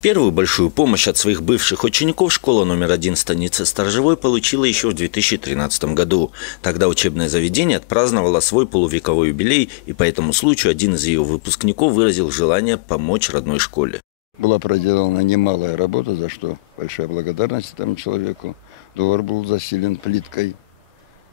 Первую большую помощь от своих бывших учеников школа номер один станицы Сторожевой получила еще в 2013 году. Тогда учебное заведение отпраздновало свой полувековой юбилей, и по этому случаю один из ее выпускников выразил желание помочь родной школе. Была проделана немалая работа, за что большая благодарность этому человеку. Двор был заселен плиткой,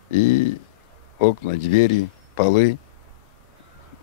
и окна, двери, полы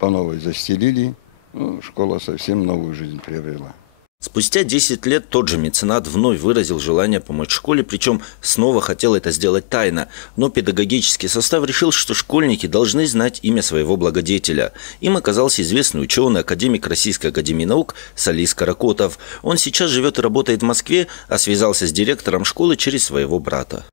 по новой застелили. Ну, школа совсем новую жизнь приобрела. Спустя 10 лет тот же меценат вновь выразил желание помочь школе, причем снова хотел это сделать тайно. Но педагогический состав решил, что школьники должны знать имя своего благодетеля. Им оказался известный ученый, академик Российской академии наук Салис Каракотов. Он сейчас живет и работает в Москве, а связался с директором школы через своего брата.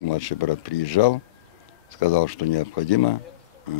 Младший брат приезжал, сказал, что необходимо, э,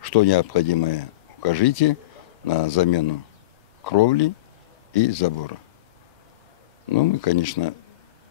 что необходимое укажите на замену кровли и забора. Ну, мы, конечно,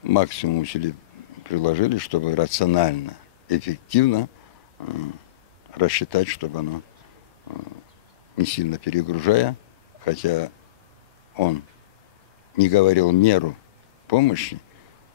максимум усилий приложили, чтобы рационально, эффективно рассчитать, чтобы оно э, не сильно перегружая, хотя он не говорил меру помощи,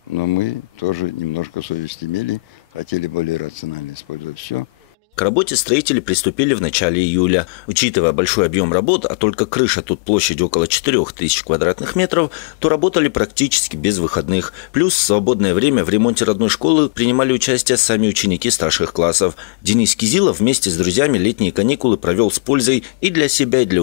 но мы тоже немножко совесть имели, хотели более рационально использовать все – к работе строители приступили в начале июля. Учитывая большой объем работ, а только крыша тут площадью около 4000 квадратных метров, то работали практически без выходных. Плюс в свободное время в ремонте родной школы принимали участие сами ученики старших классов. Денис Кизилов вместе с друзьями летние каникулы провел с пользой и для себя, и для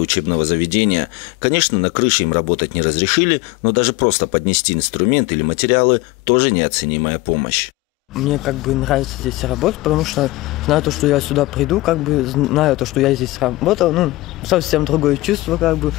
учебного заведения. Конечно, на крыше им работать не разрешили, но даже просто поднести инструмент или материалы – тоже неоценимая помощь. Мне как бы нравится здесь работать, потому что знаю то, что я сюда приду, как бы знаю то, что я здесь работал, ну, совсем другое чувство, как бы.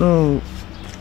Ну,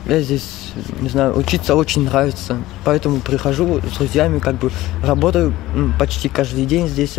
я здесь, не знаю, учиться очень нравится. Поэтому прихожу с друзьями, как бы работаю почти каждый день здесь.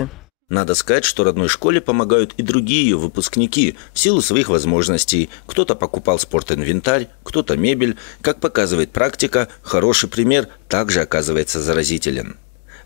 Надо сказать, что родной школе помогают и другие ее выпускники в силу своих возможностей. Кто-то покупал спортинвентарь, кто-то мебель. Как показывает практика, хороший пример также оказывается заразителен.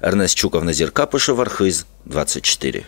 Эрнест Чуков, Назир Капышев, Архиз, 24.